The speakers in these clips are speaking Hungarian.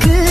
그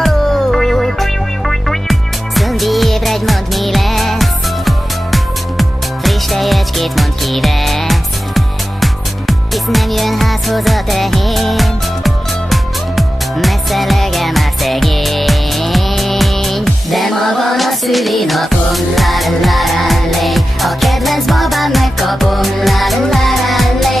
szülinapom, lá la la lé A kedvenc babám megkapom, lá la la lé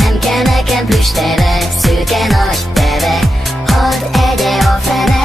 Nem kell nekem plüss teve, szőke nagy teve Hadd egye a fene,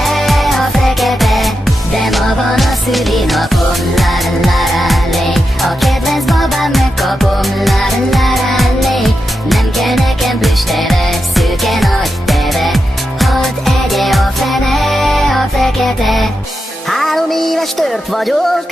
a fekete De ma van a szülinapom, lá la la lé A kedvenc babám megkapom, lá la la lé Nem kell nekem plüss teve, szőke nagy teve Hadd egye a fene, a fekete Három éves tört vagyok.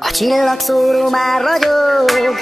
A csillagszóró már ragyog.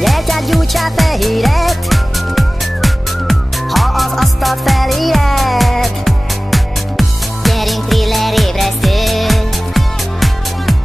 Gyertyát, gyújtsát, fehéret. Ha az asztalt feléred Gyerünk thriller ébresztő.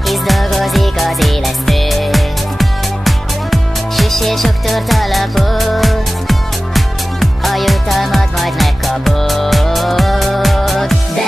Hisz dolgozik az élesztő. Süssél sok tort alapot. A jutalmat majd megkapod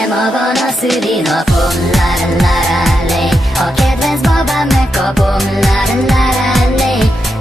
De ma van a szülinapom la la la lé A kedvenc babám megkapom la la la lé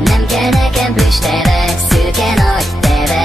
Nem kell nekem plüss teve Szőke nagy teve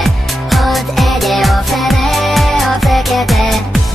Hadd egye a fene A fekete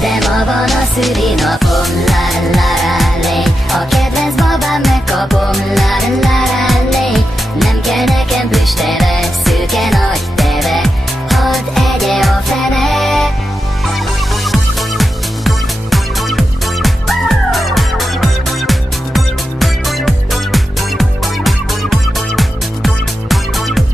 De ma van a szülinapom la la la lé A kedvenc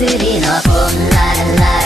szülinapom, la la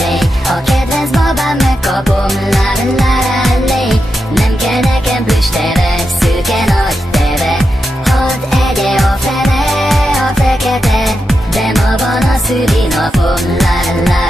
lé. A kedvenc babám megkapom, la la lé. Nem kell nekem plüss teve, szőke nagy teve. Hadd egye a fene, a fekete De ma van a szülinapom, la la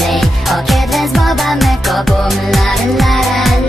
lé. A kedvenc babám megkapom, la la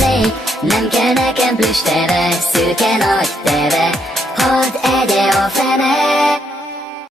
lé. Nem kell nekem plüss teve, szőke nagy teve. Hadd egye a fene,